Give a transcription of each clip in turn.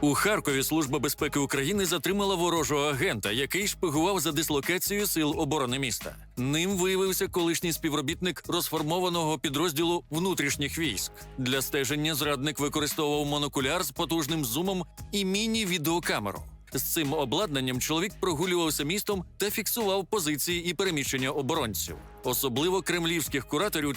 У Харкові Служба безпеки України затримала ворожого агента, який шпигував за дислокацією сил оборони міста. Ним виявився колишній співробітник розформованого підрозділу внутрішніх військ. Для стеження зрадник використовував монокуляр з потужним зумом і міні-відеокамеру. З цим обладнанням чоловік прогулювався містом та фіксував позиції і переміщення оборонців. Особливо кремлівських кураторів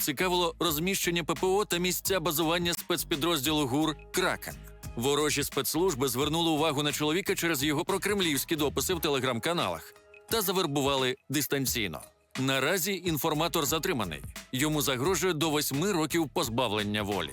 цікавило розміщення ППО та місця базування спецпідрозділу ГУР Кракен. Ворожі спецслужби звернули увагу на чоловіка через його прокремлівські дописи в телеграм-каналах та завербували дистанційно. Наразі інформатор затриманий. Йому загрожує до восьми років позбавлення волі.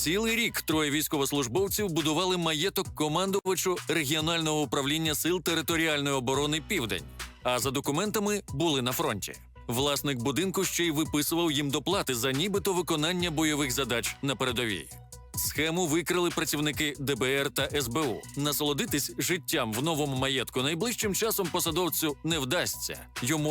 Цілий рік троє військовослужбовців будували маєток командувачу регіонального управління сил територіальної оборони Південь, а за документами були на фронті. Власник будинку ще й виписував їм доплати за нібито виконання бойових задач на передовій. Схему викрили працівники ДБР та СБУ. Насолодитись життям в новому маєтку найближчим часом посадовцю не вдасться. Йому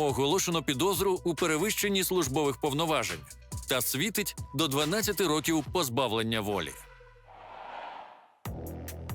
оголошено підозру у перевищенні службових повноважень та світить до 12 років позбавлення волі.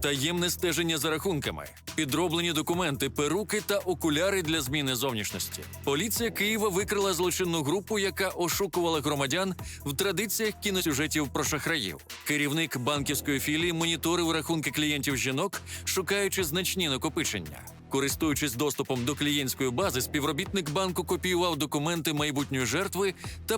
Таємне стеження за рахунками, підроблені документи, перуки та окуляри для зміни зовнішності. Поліція Києва викрила злочинну групу, яка ошукувала громадян в традиціях кіносюжетів про шахраїв. Керівник банківської філії моніторив рахунки клієнтів жінок, шукаючи значні накопичення. Користуючись доступом до клієнтської бази, співробітник банку копіював документи майбутньої жертви та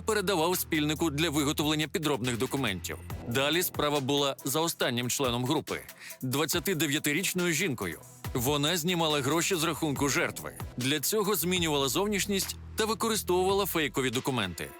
передавав спільнику для виготовлення підробних документів. Далі справа була за останнім членом групи 29-річною жінкою. Вона знімала гроші з рахунку жертви. Для цього змінювала зовнішність та використовувала фейкові документи.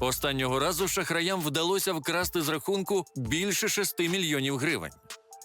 Останнього разу шахраям вдалося вкрасти з рахунку більше 6 мільйонів гривень.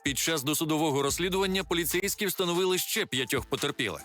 Під час досудового розслідування поліцейські встановили ще п'ятьох потерпілих.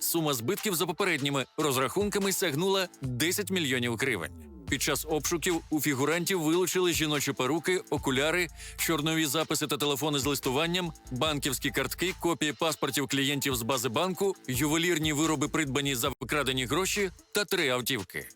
Сума збитків за попередніми розрахунками сягнула 10 мільйонів гривень. Під час обшуків у фігурантів вилучили жіночі перуки, окуляри, чорнові записи та телефони з листуванням, банківські картки, копії паспортів клієнтів з бази банку, ювелірні вироби, придбані за викрадені гроші та три автівки.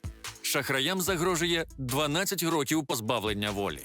Шахраям загрожує 12 років позбавлення волі.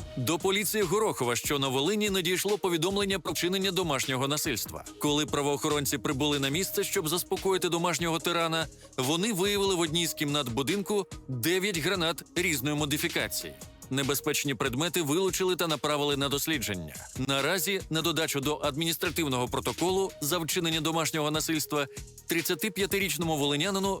До поліції Горохова, що на Волині, надійшло повідомлення про вчинення домашнього насильства. Коли правоохоронці прибули на місце, щоб заспокоїти домашнього тирана, вони виявили в одній з кімнат будинку 9 гранат різної модифікації. Небезпечні предмети вилучили та направили на дослідження. Наразі, на додачу до адміністративного протоколу за вчинення домашнього насильства, 35-річному волинянину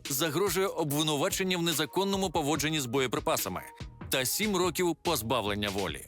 загрожує обвинувачення в незаконному поводженні з боєприпасами та 7 років позбавлення волі.